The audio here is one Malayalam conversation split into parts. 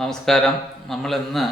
നമസ്കാരം. നമ്മൾ ഇന്ന്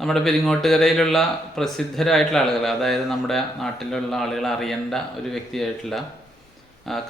നമ്മുടെ പെരിങ്ങോട്ടുകരയിലുള്ള പ്രസിദ്ധരായിട്ടുള്ള ആളുകൾ അതായത് നമ്മുടെ നാട്ടിലുള്ള ആളുകൾ അറിയേണ്ട ഒരു വ്യക്തിയായിട്ടുള്ള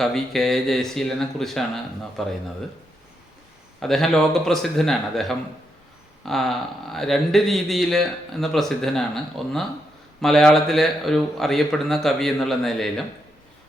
കവി കെ എ ജയശീലനെ കുറിച്ചാണ് പറയുന്നത്. അദ്ദേഹം ലോകപ്രസിദ്ധനാണ്. അദ്ദേഹം രണ്ട് രീതിയിൽ ഇന്ന് പ്രസിദ്ധനാണ്. ഒന്ന് മലയാളത്തിലെ ഒരു അറിയപ്പെടുന്ന കവി എന്നുള്ള നിലയിലും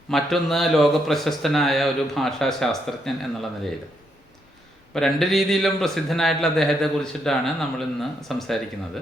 മറ്റൊന്ന് ലോകപ്രശസ്തനായ ഒരു ഭാഷാശാസ്ത്രജ്ഞൻ എന്നുള്ള നിലയിലും. അപ്പോൾ രണ്ട് രീതിയിലും പ്രസിദ്ധനായിട്ടുള്ള അദ്ദേഹത്തെ കുറിച്ചിട്ടാണ് നമ്മളിന്ന് സംസാരിക്കുന്നത്.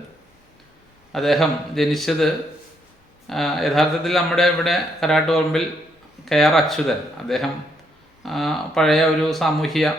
അദ്ദേഹം ജനിച്ചത് യഥാർത്ഥത്തിൽ നമ്മുടെ ഇവിടെ കരാട്ടുപറമ്പിൽ കെ ആർ അച്യുതൻ. അദ്ദേഹം പഴയ ഒരു സാമൂഹ്യ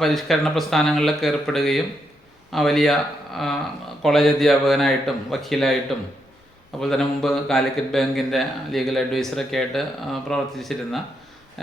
പരിഷ്കരണ പ്രസ്ഥാനങ്ങളിലൊക്കെ ഏർപ്പെടുകയും വലിയ കോളേജ് അധ്യാപകനായിട്ടും വക്കീലായിട്ടും അതുപോലെ തന്നെ മുമ്പ് കാലിക്കറ്റ് ബാങ്കിന്റെ ലീഗൽ അഡ്വൈസറൊക്കെ ആയിട്ട് പ്രവർത്തിച്ചിരുന്ന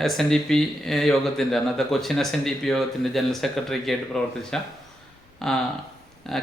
എസ് എൻ ഡി പി യോഗത്തിന്റെ അന്നത്തെ Cochin S N D P യോഗത്തിന്റെ ജനറൽ സെക്രട്ടറിക്ക് ആയിട്ട് പ്രവർത്തിച്ച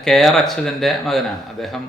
കെ ആർ അച്യുതന്റെ മകനാണ്. അദ്ദേഹം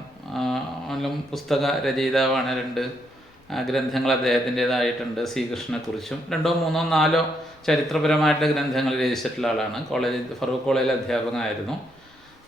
പുസ്തക രചയിതാവാണ്. രണ്ട് ഗ്രന്ഥങ്ങൾ അദ്ദേഹത്തിന്റേതായിട്ടുണ്ട് ശ്രീകൃഷ്ണനെക്കുറിച്ചും. രണ്ടോ മൂന്നോ നാലോ ചരിത്രപരമായിട്ട് ഗ്രന്ഥങ്ങൾ രചിച്ചിട്ടുള്ള ആളാണ്. കോളേജ് ഫറൂഖ് കോളേജിൽ അധ്യാപകനായിരുന്നു.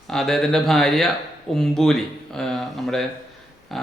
അദ്ദേഹത്തിന്റെ ഭാര്യ ഉമ്പൂലി നമ്മുടെ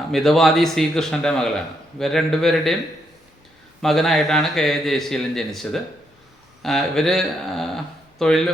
മിതവാദി ശ്രീകൃഷ്ണന്റെ മകളാണ്. ഇവർ രണ്ടുപേരുടെയും മകനായിട്ടാണ് കെ എ ജയശീലൻ ജനിച്ചത്. ഇവർ തൊഴിൽ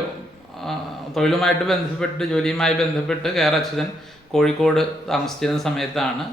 തൊഴിലുമായിട്ട് ബന്ധപ്പെട്ട് ജോലിയുമായി ബന്ധപ്പെട്ട് കെ ആർ അച്യുതൻ കോഴിക്കോട് താമസിച്ചിരുന്ന സമയത്താണ്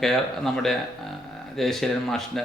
കെ നമ്മുടെ ജയശീലൻ മാഷിന്റെ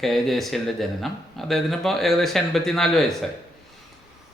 കെ എ ജയശീലന്റെ ജനനം. അദ്ദേഹത്തിന് ഇപ്പോൾ ഏകദേശം എൺപത്തിനാല് വയസ്സായി.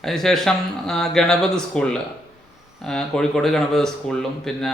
അതിനുശേഷം ഗണപത് സ്കൂളിൽ കോഴിക്കോട് ഗണപത് സ്കൂളിലും പിന്നെ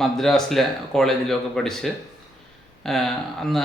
മദ്രാസിലെ കോളേജിലുമൊക്കെ പഠിച്ച് അന്ന്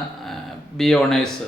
B honours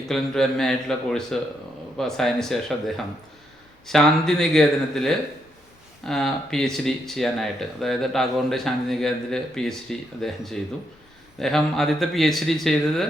equivalent to M A ആയിട്ടുള്ള കോഴ്സ് പാസ്സായതിനു ശേഷം അദ്ദേഹം ശാന്തി നികേതനത്തിൽ പി എച്ച് ഡി ചെയ്യാനായിട്ട് അതായത് ടാഗോറിന്റെ ശാന്തി നികേതനത്തിൽ പി എച്ച് ഡി അദ്ദേഹം ചെയ്തു. അദ്ദേഹം ആദ്യത്തെ പി എച്ച് ഡി ചെയ്തത്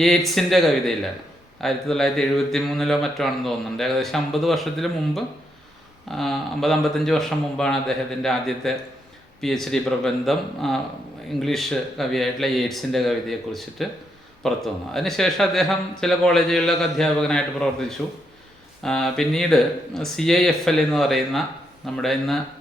യേറ്റ്സിന്റെ കവിതയിലാണ്. ആയിരത്തി തൊള്ളായിരത്തി എഴുപത്തി മൂന്നിലോ മറ്റോ ആണെന്ന് തോന്നുന്നുണ്ട്. ഏകദേശം അമ്പത് വർഷത്തിന് മുമ്പ് അമ്പത് അമ്പത്തഞ്ച് വർഷം മുമ്പാണ് അദ്ദേഹത്തിന്റെ ആദ്യത്തെ പി എച്ച് ഡി പ്രബന്ധം ഇംഗ്ലീഷ് കവിയായിട്ടുള്ള എയ്ഡ്സിന്റെ കവിതയെക്കുറിച്ചിട്ട് പുറത്തു വന്നു. അതിനുശേഷം അദ്ദേഹം ചില കോളേജുകളിലൊക്കെ അധ്യാപകനായിട്ട് പ്രവർത്തിച്ചു. പിന്നീട് സി ഐ എഫ് എൽ എന്ന് പറയുന്ന നമ്മുടെ ഇന്ന്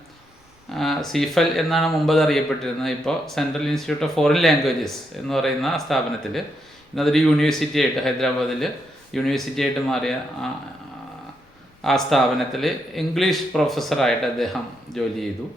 സിഫൽ എന്നാണ് മുമ്പ് അറിയപ്പെട്ടിരുന്നത്. ഇപ്പോൾ Central Institute of Foreign Languages എന്ന് പറയുന്ന സ്ഥാപനത്തിൽ ഇന്നതൊരു യൂണിവേഴ്സിറ്റി ആയിട്ട് ഹൈദരാബാദിൽ യൂണിവേഴ്സിറ്റി ആയിട്ട് മാറിയ ആ- സ്ഥാപനത്തിൽ ഇംഗ്ലീഷ് പ്രൊഫസറായിട്ട് അദ്ദേഹം ജോലി ചെയ്തു.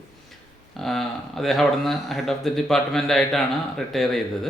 അദ്ദേഹം അവിടുന്ന് ഹെഡ് ഓഫ് ദി ഡിപ്പാർട്ട്മെന്റ് ആയിട്ടാണ് റിട്ടയർ ചെയ്തത്.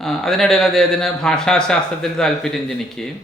അതിനിടയിൽ അദ്ദേഹത്തിന് ഭാഷാശാസ്ത്രത്തിൽ താല്പര്യം ജനിക്കുകയും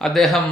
അദ്ദേഹം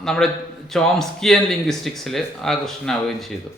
നമ്മുടെ ചോംസ്കിയൻ ലിംഗ്വിസ്റ്റിക്സിൽ ആകർഷണാവുകയും ചെയ്തു.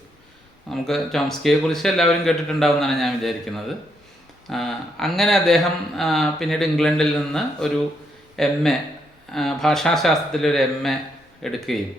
നമുക്ക് ചോംസ്കിയെ കുറിച്ച് എല്ലാവരും കേട്ടിട്ടുണ്ടാവുമെന്നാണ് ഞാൻ വിചാരിക്കുന്നത്. അങ്ങനെ അദ്ദേഹം പിന്നീട് ഇംഗ്ലണ്ടിൽ നിന്ന് ഒരു എം എ ഭാഷാശാസ്ത്രത്തിൽ ഒരു എം എ എടുക്കുകയും.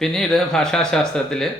പിന്നീട് ഭാഷാശാസ്ത്രത്തിൽ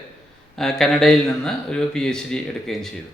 കനഡയിൽ നിന്ന് ഒരു പി എച്ച് ഡി എടുക്കുകയും ചെയ്തു.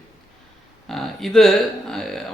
ഇത്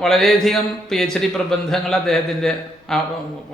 വളരെയധികം പി എച്ച് ഡി പ്രബന്ധങ്ങൾ അദ്ദേഹത്തിന്റെ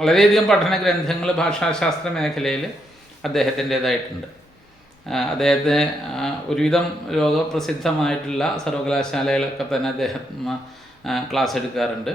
വളരെയധികം പഠന ഗ്രന്ഥങ്ങൾ ഭാഷാശാസ്ത്ര മേഖലയിൽ അദ്ദേഹത്തിന്റേതായിട്ടുണ്ട്. അദ്ദേഹത്തെ ഒരുവിധം ലോകപ്രസിദ്ധമായിട്ടുള്ള സർവകലാശാലകളൊക്കെ തന്നെ അദ്ദേഹം ക്ലാസ് എടുക്കാറുണ്ട്.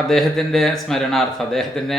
അദ്ദേഹത്തിന്റെ സ്മരണാർത്ഥം അദ്ദേഹത്തിന്റെ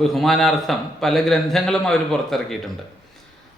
ബഹുമാനാർത്ഥം പല ഗ്രന്ഥങ്ങളും അവർ പുറത്തിറക്കിയിട്ടുണ്ട്.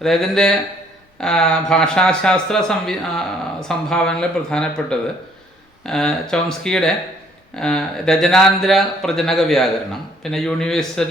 അദ്ദേഹത്തിന്റെ ഭാഷാശാസ്ത്ര സംവി സംഭാവനകളിൽ പ്രധാനപ്പെട്ടത് ചോംസ്കിയുടെ രചനാന്തര പ്രജനക വ്യാകരണം പിന്നെ യൂണിവേഴ്സൽ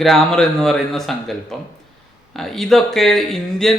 ഗ്രാമർ എന്ന് പറയുന്ന സങ്കല്പം. ഇതൊക്കെ ഇന്ത്യൻ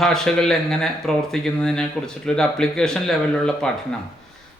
ഭാഷകളിൽ എങ്ങനെ പ്രവർത്തിക്കുന്നതിനെ കുറിച്ചിട്ടുള്ള ഒരു അപ്ലിക്കേഷൻ ലെവലിലുള്ള പഠനം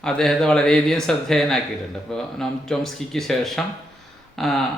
അദ്ദേഹത്തെ വളരെയധികം ശ്രദ്ധേയനാക്കിയിട്ടുണ്ട്. ഇപ്പോൾ നോം ചോംസ്കിക്ക് ശേഷം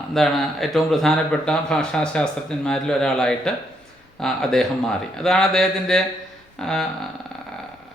എന്താണ് ഏറ്റവും പ്രധാനപ്പെട്ട ഭാഷാശാസ്ത്രജ്ഞന്മാരിൽ ഒരാളായിട്ട് അദ്ദേഹം മാറി. അതാണ് അദ്ദേഹത്തിന്റെ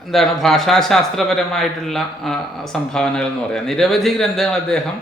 എന്താണ് ഭാഷാശാസ്ത്രപരമായിട്ടുള്ള സംഭാവനകൾ എന്ന് പറയാം. നിരവധി ഗ്രന്ഥങ്ങൾ അദ്ദേഹം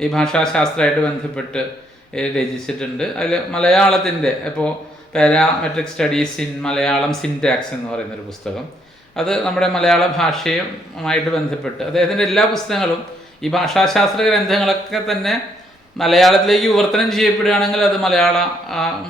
ഈ ഭാഷാശാസ്ത്രമായിട്ട് ബന്ധപ്പെട്ട് രചിച്ചിട്ടുണ്ട്. അതിൽ മലയാളത്തിന്റെ ഇപ്പോൾ Parametric Studies in Malayalam Syntax എന്ന് പറയുന്നൊരു പുസ്തകം. അത് നമ്മുടെ മലയാള ഭാഷയുമായിട്ട് ബന്ധപ്പെട്ട് അദ്ദേഹത്തിന്റെ എല്ലാ പുസ്തകങ്ങളും ഈ ഭാഷാശാസ്ത്ര ഗ്രന്ഥങ്ങളൊക്കെ തന്നെ മലയാളത്തിലേക്ക് വിവർത്തനം ചെയ്യപ്പെടുകയാണെങ്കിൽ അത് മലയാള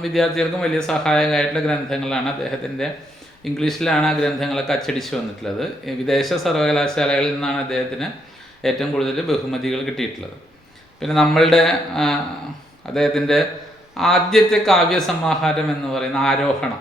വിദ്യാർത്ഥികൾക്കും വലിയ സഹായകമായിട്ടുള്ള ഗ്രന്ഥങ്ങളാണ്. അദ്ദേഹത്തിന്റെ ഇംഗ്ലീഷിലാണ് ആ ഗ്രന്ഥങ്ങളൊക്കെ അച്ചടിച്ചു വന്നിട്ടുള്ളത്. വിദേശ സർവകലാശാലകളിൽ നിന്നാണ് അദ്ദേഹത്തിന് ഏറ്റവും കൂടുതൽ ബഹുമതികൾ കിട്ടിയിട്ടുള്ളത്. പിന്നെ നമ്മളുടെ അദ്ദേഹത്തിന്റെ ആദ്യത്തെ കാവ്യസമാഹാരം എന്ന് പറയുന്ന ആരോഹണം.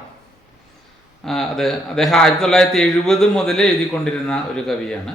അത് അദ്ദേഹം ആയിരത്തി തൊള്ളായിരത്തി എഴുപത് മുതൽ എഴുതിക്കൊണ്ടിരുന്ന ഒരു കവിയാണ്.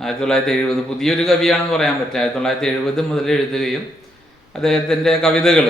ആയിരത്തി തൊള്ളായിരത്തി എഴുപത് പുതിയൊരു കവിയാണെന്ന് പറയാൻ പറ്റില്ല. ആയിരത്തി തൊള്ളായിരത്തി എഴുപത് മുതൽ എഴുതുകയും അദ്ദേഹത്തിന്റെ കവിതകൾ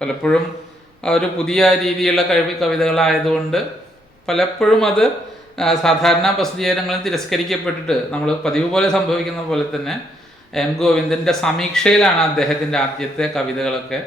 പലപ്പോഴും ഒരു പുതിയ രീതിയിലുള്ള കവി കവിതകളായതുകൊണ്ട് പലപ്പോഴും അത് സാധാരണ പ്രസിദ്ധീകരണങ്ങളിൽ തിരസ്കരിക്കപ്പെട്ടിട്ട് നമ്മൾ പതിവ് പോലെ സംഭവിക്കുന്ന പോലെ തന്നെ എം ഗോവിന്ദന്റെ സമീക്ഷയിലാണ് അദ്ദേഹത്തിന്റെ ആദ്യത്തെ കവിതകളൊക്കെ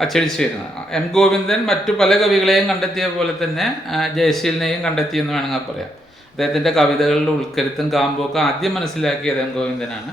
അച്ചടിച്ചു വരുന്നത്. എം ഗോവിന്ദൻ മറ്റു പല കവികളെയും കണ്ടെത്തിയ പോലെ തന്നെ ജയശീലിനെയും കണ്ടെത്തിയെന്ന് വേണമെങ്കിൽ പറയാം. അദ്ദേഹത്തിന്റെ കവിതകളുടെ ഉൾക്കരുത്തും കാമ്പൊക്കെ ആദ്യം മനസ്സിലാക്കിയത് എം ഗോവിന്ദനാണ്.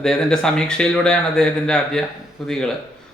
അദ്ദേഹത്തിന്റെ സമീക്ഷയിലൂടെയാണ് അദ്ദേഹത്തിന്റെ ആദ്യ കൃതികൾ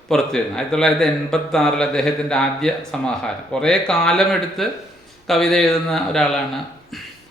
പുറത്തു വരുന്നത്. ആയിരത്തി തൊള്ളായിരത്തി എൺപത്തി ആറിൽ അദ്ദേഹത്തിന്റെ ആദ്യ സമാഹാരം. കുറേ കാലമെടുത്ത് കവിത എഴുതുന്ന ഒരാളാണ്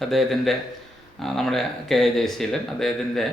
അദ്ദേഹത്തിന്റെ നമ്മുടെ കെ. എ. ജയശീലൻ. അദ്ദേഹത്തിന്റെ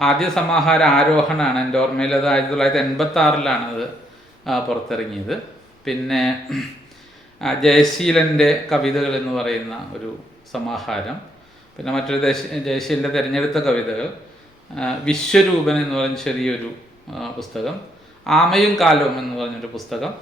ആദ്യ സമാഹാര ആരോഹണമാണ് എന്റെ ഓർമ്മയിൽ അത് ആയിരത്തി തൊള്ളായിരത്തി എൺപത്തി ആറിലാണ് അത് പുറത്തിറങ്ങിയത്. പിന്നെ ജയശീലന്റെ കവിതകൾ എന്ന് പറയുന്ന ഒരു സമാഹാരം. പിന്നെ മറ്റൊരു ദേശ ജയശീലന്റെ തിരഞ്ഞെടുത്ത കവിതകൾ. വിശ്വരൂപൻ എന്ന് പറയുന്ന ചെറിയൊരു പുസ്തകം. ആമയും കാലവും എന്ന് പറഞ്ഞൊരു പുസ്തകം.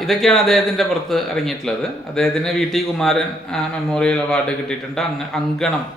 ഇതൊക്കെയാണ് അദ്ദേഹത്തിന്റെ പുറത്ത് ഇറങ്ങിയിട്ടുള്ളത്. അദ്ദേഹത്തിന് V T Kumaran Memorial Award കിട്ടിയിട്ടുണ്ട്. അങ് അങ്കണം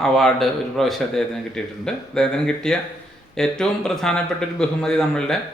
അവാർഡ് ഒരു പ്രാവശ്യം അദ്ദേഹത്തിന് കിട്ടിയിട്ടുണ്ട്. അദ്ദേഹത്തിന് കിട്ടിയ ഏറ്റവും പ്രധാനപ്പെട്ട ഒരു ബഹുമതി നമ്മളുടെ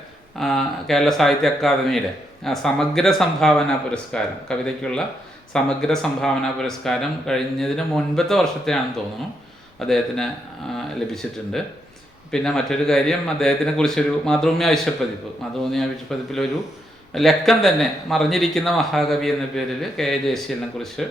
കേരള സാഹിത്യ അക്കാദമിയുടെ സമഗ്ര സംഭാവന പുരസ്കാരം. കവിതയ്ക്കുള്ള സമഗ്ര സംഭാവന പുരസ്കാരം കഴിഞ്ഞതിന് മുൻപത്തെ വർഷത്തെയാണെന്ന് തോന്നുന്നു. അദ്ദേഹത്തിന് ലഭിച്ചിട്ടുണ്ട്. പിന്നെ മറ്റൊരു കാര്യം അദ്ദേഹത്തിനെ കുറിച്ചൊരു മാതൃഭൂമി ആവശ്യപ്പതിപ്പ്. മാതൃഭൂമി ആവശ്യപ്പതിപ്പിലൊരു ലക്കം തന്നെ മറിഞ്ഞിരിക്കുന്ന മഹാകവി എന്ന പേരിൽ കെ. എ. ജയശീലിനെ കുറിച്ച്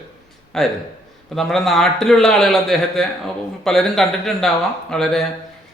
ആയിരുന്നു. അപ്പം നമ്മുടെ നാട്ടിലുള്ള ആളുകൾ അദ്ദേഹത്തെ പലരും കണ്ടിട്ടുണ്ടാവാം. വളരെ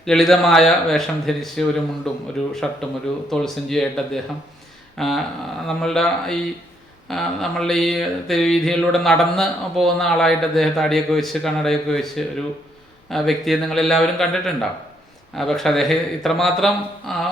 ലളിതമായ വേഷം ധരിച്ച് ഒരു മുണ്ടും ഒരു ഷർട്ടും ഒരു തോൾസഞ്ചിയായിട്ട് അദ്ദേഹം നമ്മളുടെ ഈ നമ്മളുടെ ഈ തെരുവീഥികളിലൂടെ നടന്ന് പോകുന്ന ആളായിട്ട് അദ്ദേഹത്തെ അടിയൊക്കെ വെച്ച് കണ്ണടയൊക്കെ വെച്ച് ഒരു വ്യക്തിയെ നിങ്ങളെല്ലാവരും കണ്ടിട്ടുണ്ടാവും. പക്ഷെ അദ്ദേഹം ഇത്രമാത്രം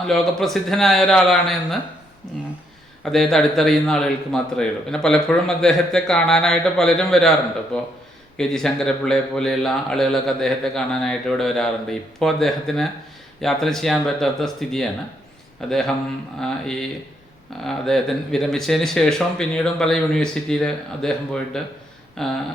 ലോകപ്രസിദ്ധനായ ഒരാളാണ് എന്ന് അദ്ദേഹത്തെ അടുത്തറിയുന്ന ആളുകൾക്ക് മാത്രമേ ഉള്ളൂ. പിന്നെ പലപ്പോഴും അദ്ദേഹത്തെ കാണാനായിട്ട് പലരും വരാറുണ്ട്. ഇപ്പോൾ കെ ജി ശങ്കരപ്പിള്ളയെ പോലെയുള്ള ആളുകളൊക്കെ അദ്ദേഹത്തെ കാണാനായിട്ട് ഇവിടെ വരാറുണ്ട്. ഇപ്പോൾ അദ്ദേഹത്തിന് യാത്ര ചെയ്യാൻ പറ്റാത്ത സ്ഥിതിയാണ്. അദ്ദേഹം ഈ അദ്ദേഹത്തിന് വിരമിച്ചതിന് ശേഷവും പിന്നീടും പല യൂണിവേഴ്സിറ്റിയിൽ അദ്ദേഹം പോയിട്ട്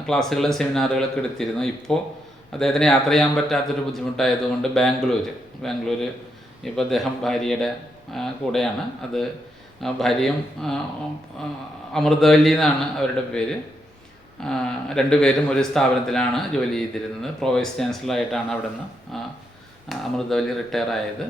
ക്ലാസ്സുകളും സെമിനാറുകളൊക്കെ എടുത്തിരുന്നു. ഇപ്പോൾ അദ്ദേഹത്തിന് യാത്ര ചെയ്യാൻ പറ്റാത്തൊരു ബുദ്ധിമുട്ടായതുകൊണ്ട് ബാംഗ്ലൂർ ബാംഗ്ലൂർ ഇപ്പോൾ അദ്ദേഹം ഭാര്യയുടെ കൂടെയാണ്. അത് ഭാര്യയും അമൃതവല്ലി എന്നാണ് അവരുടെ പേര്. രണ്ടുപേരും ഒരു സ്ഥാപനത്തിലാണ് ജോലി ചെയ്തിരുന്നത്. പ്രൊവൈസ് ചാൻസലറായിട്ടാണ് അവിടെ നിന്ന് അമൃതവല്ലി റിട്ടയർ ആയത്.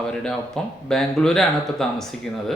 അവരുടെ ഒപ്പം ബാംഗ്ലൂരാണ് ഇപ്പോൾ താമസിക്കുന്നത്.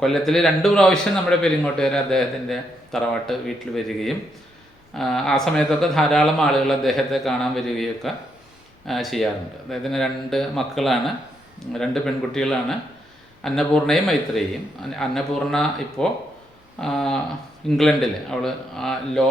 കൊല്ലത്തിൽ രണ്ട് പ്രാവശ്യം നമ്മുടെ പെരിങ്ങോട്ടുകാർ അദ്ദേഹത്തിന്റെ തറവാട്ട് വീട്ടിൽ വരികയും ആ, സമയത്തൊക്കെ ധാരാളം ആളുകൾ അദ്ദേഹത്തെ കാണാൻ വരികയൊക്കെ ചെയ്യാറുണ്ട്. അദ്ദേഹത്തിന് രണ്ട് മക്കളാണ് രണ്ട് പെൺകുട്ടികളാണ്. അന്നപൂർണയും മൈത്രേയും. അന്നപൂർണ ഇപ്പോൾ ഇംഗ്ലണ്ടിൽ അവൾ ലോ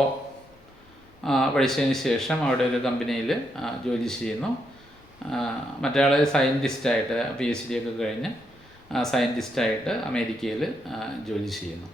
പഠിച്ചതിന് ശേഷം അവിടെ ഒരു കമ്പനിയിൽ ജോലി ചെയ്യുന്നു. മറ്റയാൾ സയന്റിസ്റ്റായിട്ട് പി എച്ച് ഡി ഒക്കെ കഴിഞ്ഞ് സയന്റിസ്റ്റായിട്ട് അമേരിക്കയിൽ ജോലി ചെയ്യുന്നു.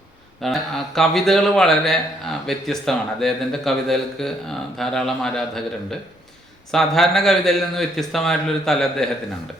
കവിതകൾ വളരെ വ്യത്യസ്തമാണ്. അദ്ദേഹത്തിന്റെ കവിതകൾക്ക് ധാരാളം ആരാധകരുണ്ട്. സാധാരണ കവിതയിൽ നിന്ന് വ്യത്യസ്തമായിട്ടുള്ളൊരു തല അദ്ദേഹത്തിനുണ്ട്.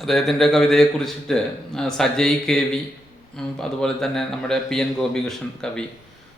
അദ്ദേഹത്തിന്റെ കവിതയെക്കുറിച്ചിട്ട് സജയ് കെ വി അതുപോലെ തന്നെ നമ്മുടെ പി എൻ ഗോപികൃഷ്ണൻ കവി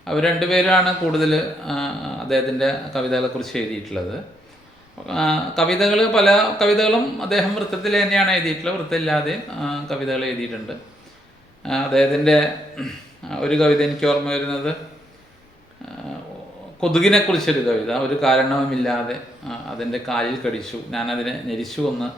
അവർ രണ്ടുപേരാണ് കൂടുതൽ അദ്ദേഹത്തിന്റെ കവിതകളെക്കുറിച്ച് എഴുതിയിട്ടുള്ളത്. കവിതകൾ പല കവിതകളും അദ്ദേഹം വൃത്തത്തിൽ തന്നെയാണ് എഴുതിയിട്ടുള്ളത്. വൃത്തമില്ലാതെ കവിതകൾ എഴുതിയിട്ടുണ്ട്. അദ്ദേഹത്തിന്റെ ഒരു കവിത എനിക്ക് ഓർമ്മ വരുന്നത് കൊതുകിനെക്കുറിച്ചൊരു കൊതുകിനെ കുറിച്ചൊരു കവിത. ഒരു കാരണവുമില്ലാതെ അതിന്റെ കാലിൽ കടിച്ചു. ഞാനതിനെ ഞെരിച്ചു വന്ന്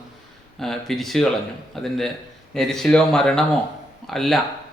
പിരിച്ചു കളഞ്ഞു. അതിന്റെ ഞെരിച്ചിലോ മരണമോ അല്ല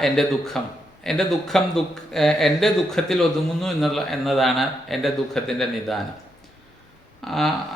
എന്റെ ദുഃഖം. എന്റെ ദുഃഖം ദുഃഖ എന്റെ ദുഃഖത്തിൽ ഒതുങ്ങുന്നു എന്നുള്ള എന്നതാണ് എന്റെ ദുഃഖത്തിന്റെ നിദാനം.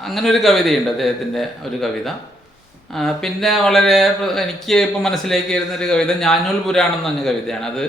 അങ്ങനെ ഒരു കവിതയുണ്ട് അദ്ദേഹത്തിന്റെ ഒരു കവിത. പിന്നെ വളരെ എനിക്ക് ഇപ്പം മനസ്സിലേക്ക് വരുന്നൊരു കവിത ഞാനൂൽ പുരാണം എന്ന് കവിതയാണ്. അത്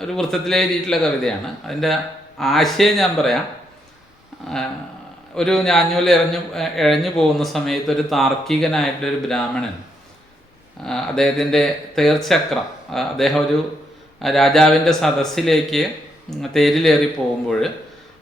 ഒരു വൃത്തത്തിൽ എഴുതിയിട്ടുള്ള കവിതയാണ്. അതിന്റെ ആശയം ഞാൻ പറയാം. ഒരു ഞാഞ്ഞൂൽ ഇറഞ്ഞു ഇഴഞ്ഞു പോകുന്ന സമയത്ത് ഒരു താർക്കികനായിട്ടുള്ളൊരു ബ്രാഹ്മണൻ അദ്ദേഹത്തിന്റെ തേർച്ചക്രം അദ്ദേഹം ഒരു രാജാവിന്റെ സദസ്സിലേക്ക് തേരിലേറി പോകുമ്പോൾ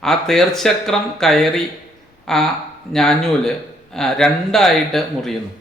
ആ തേർച്ചക്രം കയറി ആ ഞാഞ്ഞൂൽ രണ്ടായിട്ട് മുറിയുന്നു.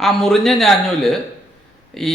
ആ മുറിഞ്ഞ ഞാഞ്ഞൂൽ ഈ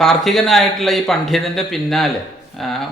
താർക്കികനായിട്ടുള്ള ഈ പണ്ഡിതന്റെ പിന്നാലെ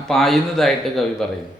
പായുന്നതായിട്ട് കവി പറയുന്നു.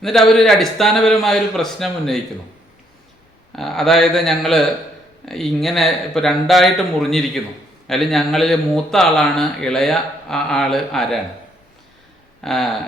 എന്നിട്ട് അവരൊരു അടിസ്ഥാനപരമായൊരു പ്രശ്നം ഉന്നയിക്കുന്നു. അതായത് ഞങ്ങൾ ഇങ്ങനെ ഇപ്പോൾ രണ്ടായിട്ട് മുറിഞ്ഞിരിക്കുന്നു. അതിൽ ഞങ്ങളിൽ മൂത്ത ആളാണ് ഇളയ ആൾ ആരാണ്?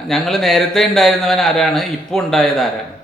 ഞങ്ങൾ നേരത്തെ ഉണ്ടായിരുന്നവൻ ആരാണ് ഇപ്പോൾ ഉണ്ടായത് ആരാണ്?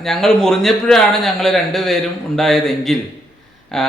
ഞങ്ങൾ മുറിഞ്ഞപ്പോഴാണ് ഞങ്ങൾ രണ്ടുപേരും ഉണ്ടായതെങ്കിൽ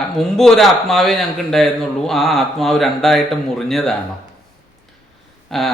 മുമ്പ് ഒരു ആത്മാവേ ഞങ്ങൾക്ക് ഉണ്ടായിരുന്നുള്ളൂ. ആ ആത്മാവ് രണ്ടായിട്ട് മുറിഞ്ഞതാണ്.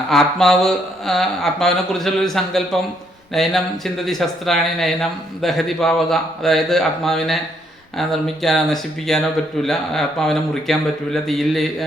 ആത്മാവ് ആത്മാവിനെ കുറിച്ചുള്ളൊരു സങ്കല്പം നയനം ചിന്തതി ശസ്ത്രാണി നയനം ദഹതി പാവക അതായത് ആത്മാവിനെ നിർമ്മിക്കാനോ നശിപ്പിക്കാനോ പറ്റൂല ആത്മാവിനെ മുറിക്കാൻ പറ്റൂല തീയിൽ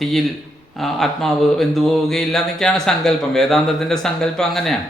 തീയിൽ ആത്മാവ് വെന്തു പോവുകയില്ല എന്നൊക്കെയാണ് സങ്കല്പം. വേദാന്തത്തിന്റെ സങ്കല്പം അങ്ങനെയാണ്.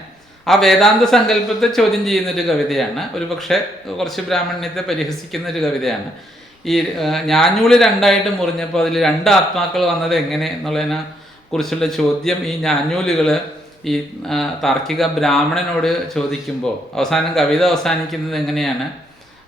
ആ വേദാന്ത സങ്കല്പത്തെ ചോദ്യം ചെയ്യുന്ന ഒരു കവിതയാണ്. ഒരു പക്ഷേ കുറച്ച് ബ്രാഹ്മണ്യത്തെ പരിഹസിക്കുന്ന ഒരു കവിതയാണ്. ഈ ഞാഞ്ഞൂളി രണ്ടായിട്ട് മുറിഞ്ഞപ്പോൾ അതിൽ രണ്ട് ആത്മാക്കൾ വന്നത് എങ്ങനെ എന്നുള്ളതിനെ കുറിച്ചുള്ള ചോദ്യം ഈ ഞാഞ്ഞൂലുകൾ ഈ താർക്കിക ബ്രാഹ്മണനോട് ചോദിക്കുമ്പോൾ അവസാനം കവിത അവസാനിക്കുന്നത് എങ്ങനെയാണ്?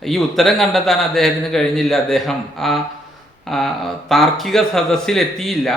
ഈ ഉത്തരം കണ്ടെത്താൻ അദ്ദേഹത്തിന് കഴിഞ്ഞില്ല. അദ്ദേഹം ആ താർക്കിക സദസ്സിലെത്തിയില്ല.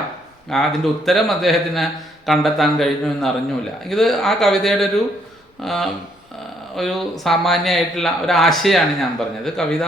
അതിന്റെ ഉത്തരം അദ്ദേഹത്തിന് കണ്ടെത്താൻ കഴിഞ്ഞു എന്നറിഞ്ഞൂല. ഇത് ആ കവിതയുടെ ഒരു ഒരു സാമാന്യമായിട്ടുള്ള ഒരു ആശയമാണ് ഞാൻ പറഞ്ഞത്. കവിത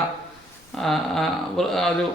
ഒരു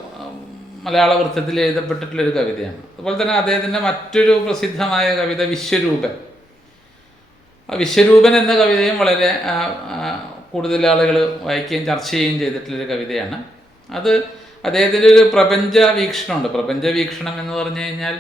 മലയാള വൃത്തത്തിൽ എഴുതപ്പെട്ടിട്ടുള്ളൊരു കവിതയാണ്. അതുപോലെ തന്നെ അദ്ദേഹത്തിന്റെ മറ്റൊരു പ്രസിദ്ധമായ കവിത വിശ്വരൂപൻ. വിശ്വരൂപൻ എന്ന കവിതയും വളരെ കൂടുതൽ ആളുകൾ വായിക്കുകയും ചർച്ച ചെയ്യുകയും ചെയ്തിട്ടുള്ളൊരു കവിതയാണ്. അത് അദ്ദേഹത്തിന്റെ ഒരു പ്രപഞ്ച വീക്ഷണമുണ്ട്. പ്രപഞ്ച വീക്ഷണം എന്ന് പറഞ്ഞു കഴിഞ്ഞാൽ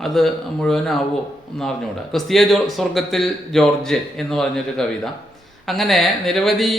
അത് മുഴുവനാവോ എന്ന് അറിഞ്ഞുകൂടാ ക്രിസ്തീയ ജോ സ്വർഗത്തിൽ ജോർജ് എന്ന് പറഞ്ഞൊരു കവിത. അങ്ങനെ നിരവധി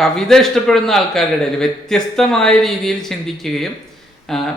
കവിത ഇഷ്ടപ്പെടുന്ന ആൾക്കാരുടെ ഇടയിൽ വ്യത്യസ്തമായ രീതിയിൽ ചിന്തിക്കുകയും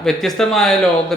വ്യത്യസ്തമായ ലോക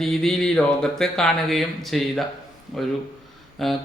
രീതിയിൽ ഈ ലോകത്തെ കാണുകയും ചെയ്ത ഒരു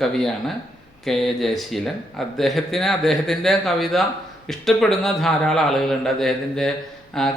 കവിയാണ് കെ. എ. ജയശീലൻ. അദ്ദേഹത്തിന് അദ്ദേഹത്തിന്റെ കവിത ഇഷ്ടപ്പെടുന്ന ധാരാളം ആളുകളുണ്ട്. അദ്ദേഹത്തിന്റെ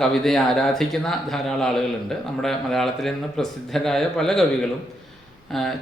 കവിതയെ ആരാധിക്കുന്ന ധാരാളം ആളുകളുണ്ട്. നമ്മുടെ മലയാളത്തിൽ നിന്ന് പ്രസിദ്ധരായ പല കവികളും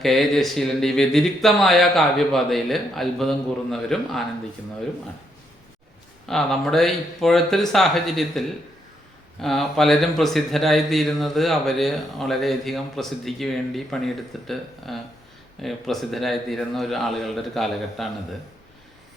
കെ എ ജയശീലന്റെ ഈ വ്യതിരിക്തമായ കാവ്യപാതയിൽ അത്ഭുതം കൂറുന്നവരും ആനന്ദിക്കുന്നവരും ആണ്. നമ്മുടെ ഇപ്പോഴത്തെ ഒരു സാഹചര്യത്തിൽ പലരും പ്രസിദ്ധരായി തീരുന്നത് അവർ വളരെയധികം പ്രസിദ്ധിക്ക് വേണ്ടി പണിയെടുത്തിട്ട് പ്രസിദ്ധരായിത്തീരുന്ന പ്രസിദ്ധരായി തീരുന്ന ഒരു ആളുകളുടെ ഒരു കാലഘട്ടമാണിത്.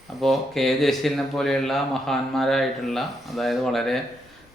അപ്പോൾ കെ ജയശീലനെ പോലെയുള്ള മഹാന്മാരായിട്ടുള്ള അതായത് വളരെ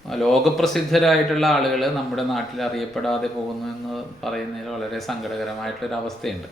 ലോകപ്രസിദ്ധരായിട്ടുള്ള ആളുകൾ നമ്മുടെ നാട്ടിൽ അറിയപ്പെടാതെ പോകുന്നു എന്ന് പറയുന്നതിൽ വളരെ സങ്കടകരമായിട്ടുള്ളൊരു അവസ്ഥയുണ്ട്.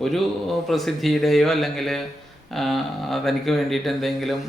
ഒരു പ്രസിദ്ധിയുടെയോ അല്ലെങ്കിൽ തനിക്ക് വേണ്ടിയിട്ട് എന്തെങ്കിലും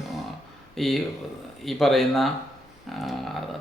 ഈ ഈ പറയുന്ന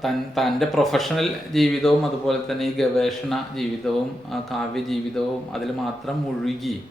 തൻ തന്റെ പ്രൊഫഷണൽ ജീവിതവും അതുപോലെ തന്നെ ഈ ഗവേഷണ ജീവിതവും കാവ്യ ജീവിതവും അതിൽ മാത്രം മുഴുകി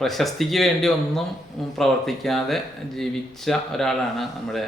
പ്രശസ്തിക്ക് വേണ്ടി ഒന്നും പ്രവർത്തിക്കാതെ ജീവിച്ച ഒരാളാണ് നമ്മുടെ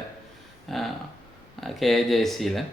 കെ. ജയശീലൻ.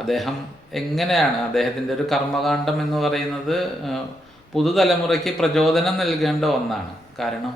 അദ്ദേഹം എങ്ങനെയാണ് അദ്ദേഹത്തിന്റെ ഒരു കർമ്മകാന്ഡം എന്ന് പറയുന്നത് പുതുതലമുറയ്ക്ക് പ്രചോദനം നൽകേണ്ട ഒന്നാണ്. കാരണം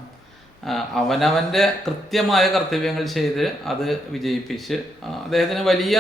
അവനവന്റെ കൃത്യമായ കർത്തവ്യങ്ങൾ ചെയ്ത് അത് വിജയിപ്പിച്ച് അദ്ദേഹത്തിന് വലിയ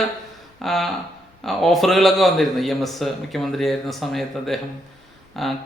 ഓഫറുകളൊക്കെ വന്നിരുന്നു. ഇ എം എസ് മുഖ്യമന്ത്രിയായിരുന്ന സമയത്ത് അദ്ദേഹം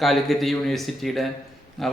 കാലിക്കറ്റ് യൂണിവേഴ്സിറ്റിയുടെ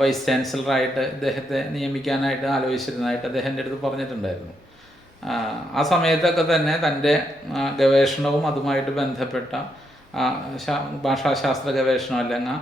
വൈസ് ചാൻസലറായിട്ട് ഇദ്ദേഹത്തെ നിയമിക്കാനായിട്ട് ആലോചിച്ചിരുന്നതായിട്ട് അദ്ദേഹം എന്റെ അടുത്ത് പറഞ്ഞിട്ടുണ്ടായിരുന്നു. ആ, സമയത്തൊക്കെ തന്നെ തന്റെ ഗവേഷണവും അതുമായിട്ട് ബന്ധപ്പെട്ട ഭാഷാശാസ്ത്ര ഗവേഷണം അല്ലെങ്കിൽ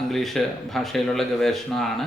ഇംഗ്ലീഷ് ഭാഷയിലുള്ള ഗവേഷണമാണ്.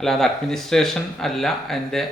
അല്ലാതെ അഡ്മിനിസ്ട്രേഷൻ അല്ല എന്റെ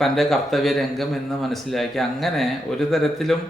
തന്റെ കർത്തവ്യ രംഗം എന്ന് മനസ്സിലാക്കി. അങ്ങനെ ഒരു തരത്തിലും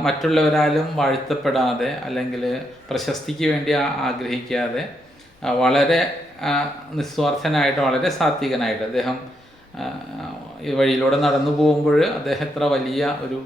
മറ്റുള്ളവരാലും വാഴ്ത്തപ്പെടാതെ അല്ലെങ്കിൽ പ്രശസ്തിക്ക് വേണ്ടി ആഗ്രഹിക്കാതെ വളരെ നിസ്വാർത്ഥനായിട്ട് വളരെ സാത്വികനായിട്ട് അദ്ദേഹം ഈ വഴിയിലൂടെ നടന്നു പോകുമ്പോൾ അദ്ദേഹം എത്ര വലിയ ഒരു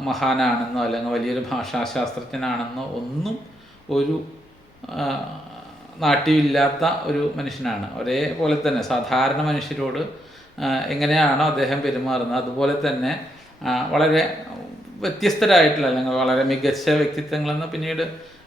മഹാനാണെന്നോ അല്ലെങ്കിൽ വലിയൊരു ഭാഷാശാസ്ത്രജ്ഞനാണെന്നോ ഒന്നും ഒരു നാട്യമില്ലാത്ത ഒരു മനുഷ്യനാണ്. ഒരേപോലെ തന്നെ സാധാരണ മനുഷ്യരോട് എങ്ങനെയാണോ അദ്ദേഹം പെരുമാറുന്നത് അതുപോലെ തന്നെ വളരെ വ്യത്യസ്തരായിട്ടുള്ള അല്ലെങ്കിൽ വളരെ മികച്ച വ്യക്തിത്വങ്ങളെന്ന് പിന്നീട്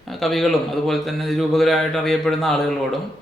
കവികളും അതുപോലെ തന്നെ നിരൂപകരായിട്ട് അറിയപ്പെടുന്ന ആളുകളോടും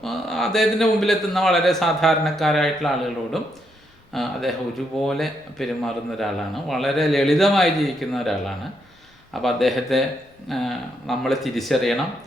അദ്ദേഹത്തിന്റെ മുമ്പിലെത്തുന്ന വളരെ സാധാരണക്കാരായിട്ടുള്ള ആളുകളോടും അദ്ദേഹം ഒരുപോലെ പെരുമാറുന്ന ഒരാളാണ്. വളരെ ലളിതമായി ജീവിക്കുന്ന ഒരാളാണ്. അപ്പോൾ അദ്ദേഹത്തെ നമ്മൾ തിരിച്ചറിയണം.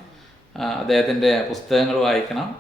അദ്ദേഹത്തിന്റെ പുസ്തകങ്ങൾ വായിക്കണം.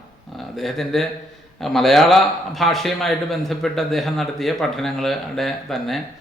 അദ്ദേഹത്തിന്റെ മലയാള ഭാഷയുമായിട്ട് ബന്ധപ്പെട്ട് അദ്ദേഹം നടത്തിയ പഠനങ്ങളുടെ തന്നെ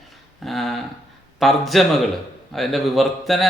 തർജമകൾ അതിന്റെ വിവർത്തന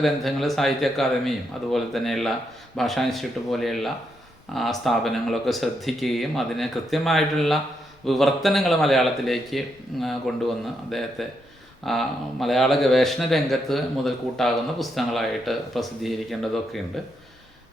ഗ്രന്ഥങ്ങൾ സാഹിത്യ അക്കാദമിയും അതുപോലെ തന്നെയുള്ള ഭാഷാ ഇൻസ്റ്റിറ്റ്യൂട്ട് പോലെയുള്ള സ്ഥാപനങ്ങളൊക്കെ ശ്രദ്ധിക്കുകയും അതിന് കൃത്യമായിട്ടുള്ള വിവർത്തനങ്ങൾ മലയാളത്തിലേക്ക് കൊണ്ടുവന്ന് അദ്ദേഹത്തെ മലയാള ഗവേഷണ രംഗത്ത് മുതൽക്കൂട്ടാകുന്ന പുസ്തകങ്ങളായിട്ട് പ്രസിദ്ധീകരിക്കേണ്ടതൊക്കെയുണ്ട്.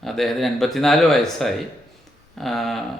അദ്ദേഹത്തിന് എൺപത്തിനാല് വയസ്സായി.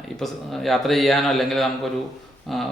ഇപ്പോൾ യാത്ര ചെയ്യാനോ അല്ലെങ്കിൽ നമുക്കൊരു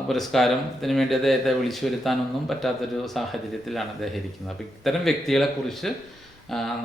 പുരസ്കാരത്തിന് വേണ്ടി അദ്ദേഹത്തെ വിളിച്ചു വരുത്താനൊന്നും പറ്റാത്തൊരു സാഹചര്യത്തിലാണ് അദ്ദേഹം ഇരിക്കുന്നത്. അപ്പോൾ ഇത്തരം വ്യക്തികളെക്കുറിച്ച്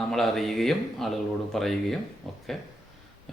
നമ്മൾ അറിയുകയും ആളുകളോട് പറയുകയും ഒക്കെ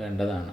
വേണ്ടതാണ്.